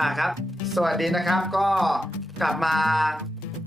อ่าครับ สวัสดีนะครับก็กลับมา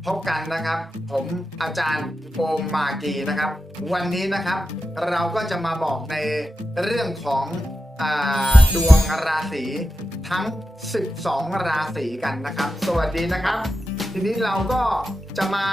พบกันนะครับ ผมอาจารย์โอมมากีนะครับ วันนี้นะครับเราก็จะมาบอกในเรื่องของอดวงราศีทั้ง 12 ราศีกันนะครับ สวัสดีนะครับ ทีนี้เราก็จะมา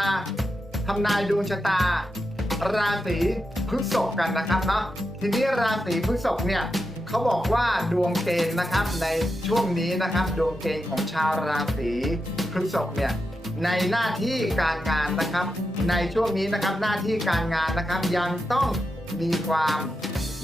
ทำนายดวงชะตา ราศีพฤษภกันนะครับเนาะทีนี้ราศีพฤษภเนี่ย เขาบอกว่าดวงเกณฑ์นะครับในช่วงนี้นะครับดวงเกณฑ์ของชาวราศีพฤษภเนี่ยในหน้าที่การงานนะครับ ในช่วงนี้นะครับหน้าที่การงานนะครับ ยังต้องมีความ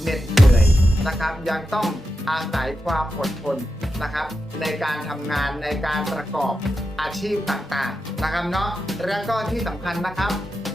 เหน็ดเหนื่อยนะครับ ยังต้องอาศัยความอดทนนะครับ ในการทำงานในการประกอบอาชีพต่างๆนะครับเนาะแล้วก็ที่สำคัญนะครับ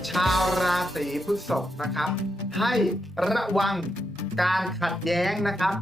ชาวราศีพฤษภนะครับ ให้ระวัง การขัดแย้งนะครับ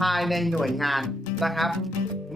ภายในหน่วยงานนะครับ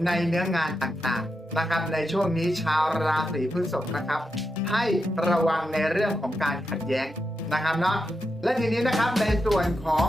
ในเนื้องานต่างๆนะครับ ในช่วงนี้ชาวราศีพฤษภนะครับ ให้ระวังในเรื่องของการขัดแย้งนะครับเนาะและทีนี้นะครับในส่วนของ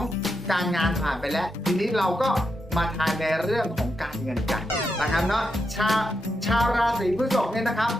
การงานผ่านไปแล้ว ทีนี้เราก็มาทายในเรื่องของการเงินกันนะครับเนาะชาวชาวราศีพฤษภเนี่ยนะครับ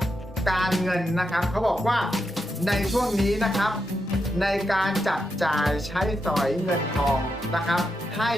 การเงินนะครับเขาบอกว่า ในช่วงนี้นะครับ ในการจับจ่ายใช้สอยเงินทองนะครับ ให้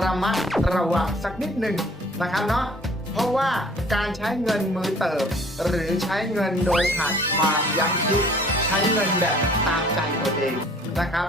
ระมัดระวังสักนิดหนึ่งนะครับเนาะเพราะว่าการใช้เงินมือเติบ หรือใช้เงินโดยขาดความยั้งคิด ใช้เงินแบบตามใจตัวเองนะครับ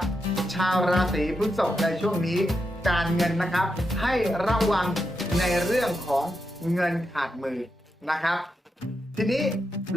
ชาวราศีพฤษภในช่วงนี้ การเงินนะครับให้ระวังในเรื่องของเงินขาดมือนะครับ ทีนี้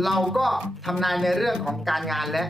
เราก็ทำนายในเรื่องของการงานและ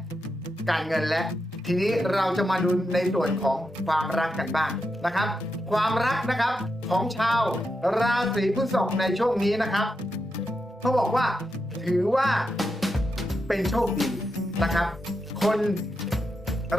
การเงินและ ทีนี้เราจะมาดูในส่วนของความรักกันบ้างนะครับ ความรักนะครับของชาวราศีพฤษภในช่วงนี้นะครับเขาบอกว่าถือว่าเป็นโชคดีนะครับ คน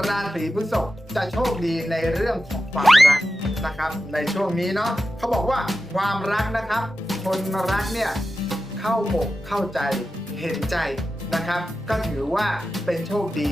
ราศีพฤษภจะโชคดีในเรื่องของความรักนะครับ ในช่วงนี้เนาะเขาบอกว่าความรักนะครับ คนรักเนี่ย เข้าอกเข้าใจเห็นใจนะครับ ก็ถือว่าเป็นโชคดี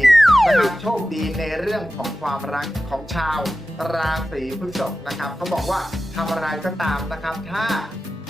นะครับโชคดีในเรื่องของความรักของชาวราศีพฤษภนะครับเขาบอกว่าทำอะไรก็ตามนะครับ ถ้า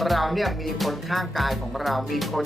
เราเนี่ยมีคนข้างกายของเรา มีคน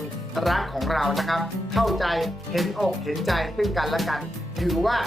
รักของเรานะครับ เข้าใจเห็นอกเห็นใจซึ่งกันและกัน ถือว่า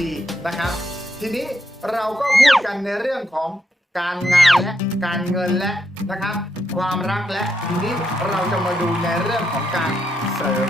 ดีนะครับ ทีนี้เราก็พูดกันในเรื่องของการงานและการเงินและนะครับ ความรักและทีนี้เราจะมาดูในเรื่องของการเสริม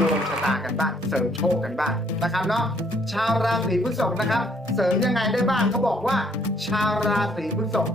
ดวงชะตากันบ้างเสริมโชคกันบ้างนะครับเนาะชาวราศีพฤษภนะครับ เสริมยังไงได้บ้างเขาบอกว่า ชาวราศีพฤษภ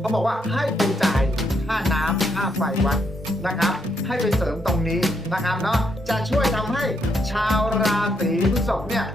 เขาบอกว่าให้ไปจ่ายค่าน้ำค่าไฟวัดนะครับ ให้ไปเสริมตรงนี้นะครับเนาะจะช่วยทำให้ชาวราศีพฤษภเนี่ย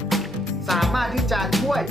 สามารถที่จะช่วย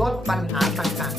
ลดปัญหาต่าง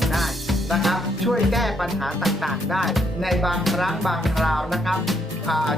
ปัญหาต่างๆ ได้ ในบางครั้งบางคราวนะครับ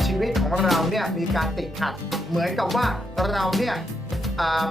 ชีวิตของเราเนี่ยมีการติดขัด เหมือนกับว่าเราเนี่ย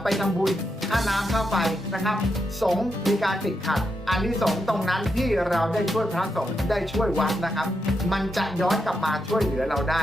ไปทำบุญค่าน้ำค่าไฟนะครับ สงมีการติดขัด อันนี้สงตรงนั้นที่เราได้ช่วยพระสงฆ์ได้ช่วยวัดนะครับ มันจะย้อนกลับมาช่วยเหลือเราได้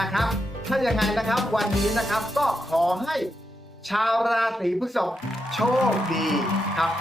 นะครับ ถ้าอย่างไงนะครับวันนี้นะครับก็ขอให้ชาวราศีพฤษภโชคดีครับ